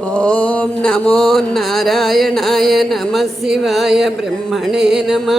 ఓం నమో నారాయణాయ నమ శివాయ బ్రహ్మణే నమ.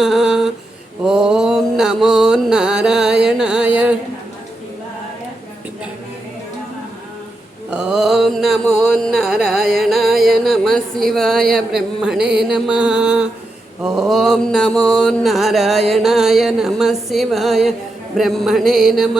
ఓం నమో నారాయణాయ. ఓం నమో నారాయణాయ నమ శివాయ బ్రహ్మణే నమ. ఓం నమో నారాయణాయ నమ శివాయ బ్రహ్మణే నమ.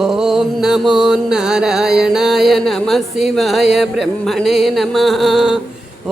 ఓం నమో నారాయణాయ నమ శివాయ బ్రహ్మణే నమ.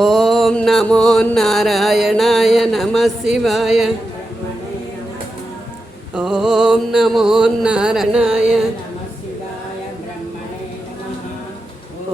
ఓం నమో నారాయణాయ నమ శివాయ. ఓం నమో నారాయణాయ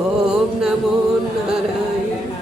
ఓం నమో నారాయణ.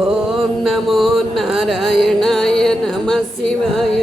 ఓం నమో నారాయణాయ నమ శివాయ.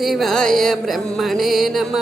శివాయ బ్రహ్మణే నమ.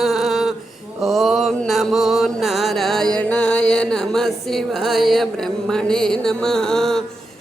ఓం నమో నారాయణాయ నమ శివాయ బ్రహ్మణే నమ.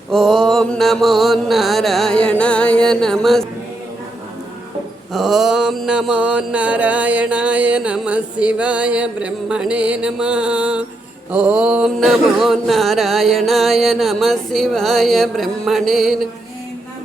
ఓం నమో నారాయణాయ నమ. ఓం నమో నారాయణాయ నమ శివాయ బ్రహ్మణే నమ. ఓం నమో నారాయణాయ నమ శివాయ బ్రహ్మణే నమ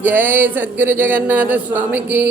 జై సద్గురు జగన్నాథ స్వామికి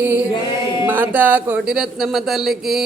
మాతా కోటిరత్నమ్మ తల్లికి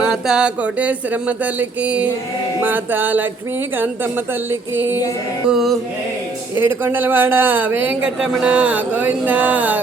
మాతా కోటేశ్వరమ్మ తల్లికి మాతా లక్ష్మీకాంతమ్మ తల్లికి. ఏడుకొండలవాడ వెంకటరమణ గోవింద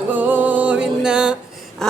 గోవింద.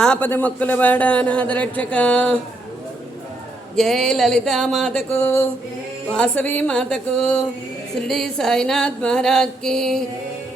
ఆపద మొక్కులవాడ నాదరక్షక జై లలితామాతకు వాసవి మాతకు షిరిడి సాయినాథ్ మహారాజ్కి.